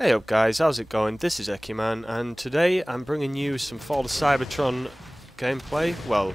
Hey up guys, how's it going? This is Eckyman and today I'm bringing you some Fall of Cybertron gameplay. Well,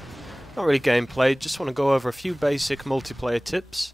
not really gameplay, just want to go over a few basic multiplayer tips.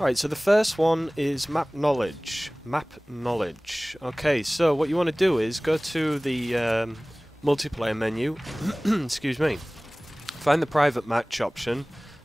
Alright, so the first one is map knowledge. Map knowledge. Okay, so what you want to do is go to the um, multiplayer menu, excuse me, find the private match option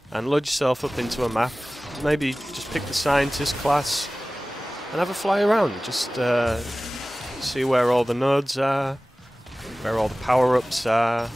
and load yourself up into a map. Maybe just pick the scientist class and have a fly around. Just uh, see where all the nodes are, where all the power-ups are,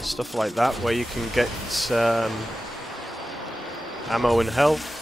stuff like that, where you can get um, ammo and health.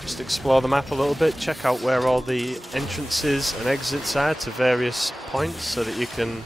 Just explore the map a little bit, check out where all the entrances and exits are to various points so that you can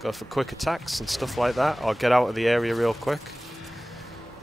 go for quick attacks and stuff like that, or get out of the area real quick.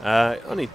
Uh, it only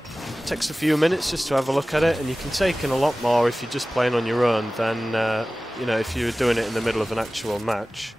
takes a few minutes just to have a look at it, and you can take in a lot more if you're just playing on your own than uh, you know if you were doing it in the middle of an actual match.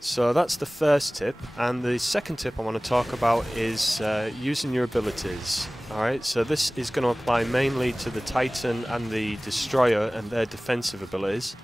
So that's the first tip, and the second tip I want to talk about is uh, using your abilities. Alright, so this is going to apply mainly to the Titan and the Destroyer and their defensive abilities.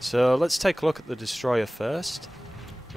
So let's take a look at the Destroyer first.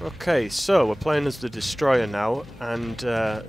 Okay, so we're playing as the Destroyer now, and uh,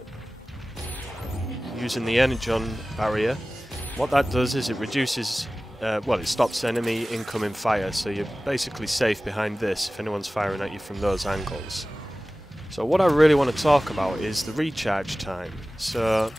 using the Energon barrier. What that does is it reduces, uh, well, it stops enemy incoming fire, so you're basically safe behind this if anyone's firing at you from those angles. So what I really want to talk about is the recharge time. So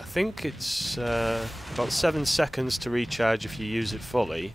I think it's uh, about 7 seconds to recharge if you use it fully,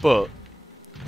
but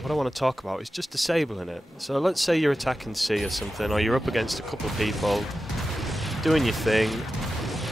what I want to talk about is just disabling it. So let's say you're attacking C or something, or you're up against a couple of people, doing your thing,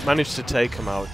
manage to take him out.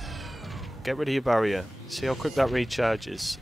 Get rid of your barrier. See how quick that recharges.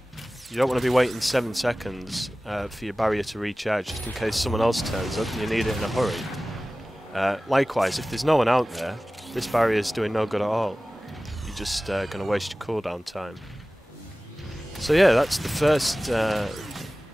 You don't want to be waiting 7 seconds uh, for your barrier to recharge just in case someone else turns up and you need it in a hurry. Uh, likewise, if there's no one out there, this barrier is doing no good at all. You're just uh, going to waste your cooldown time. So yeah, that's the first uh,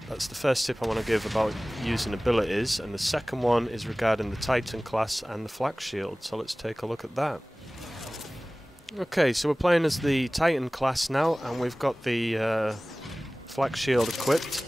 that's the first tip I want to give about using abilities, and the second one is regarding the Titan class and the Flak Shield, so let's take a look at that. Okay, so we're playing as the Titan class now, and we've got the uh, Flak Shield equipped.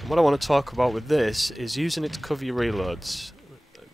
And what I want to talk about with this is using it to cover your reloads.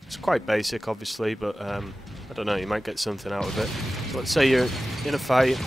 It's quite basic, obviously, but um, I don't know, you might get something out of it. So let's say you're in a fight,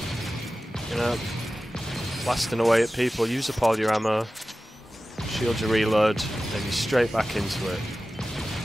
you know, blasting away at people, use up all your ammo, shield your reload, then you're straight back into it.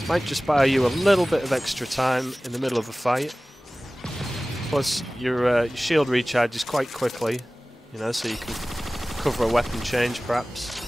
Might just buy you a little bit of extra time in the middle of a fight, Plus, your, uh, your shield recharges quite quickly, you know, so you can cover a weapon change, perhaps.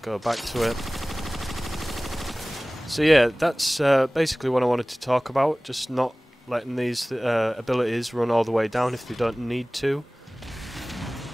Go back to it. So yeah, that's uh, basically what I wanted to talk about, just not letting these uh, abilities run all the way down if they don't need to.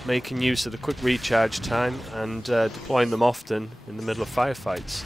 Making use of the quick recharge time and uh, deploying them often in the middle of firefights.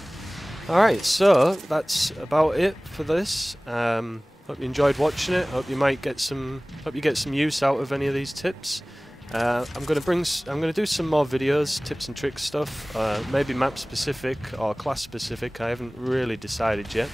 Alright, so that's about it for this. Um, Hope you enjoyed watching it. Hope you might get some. Hope you get some use out of any of these tips. Uh, I'm going to bring. I'm to do some more videos, tips and tricks stuff. Uh, maybe map specific or class specific. I haven't really decided yet.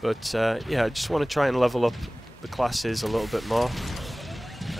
But uh, yeah, I just want to try and level up the classes a little bit more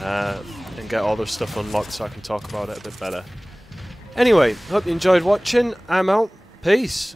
uh, and get all the stuff unlocked so I can talk about it a bit better. Anyway, hope you enjoyed watching. I'm out. Peace.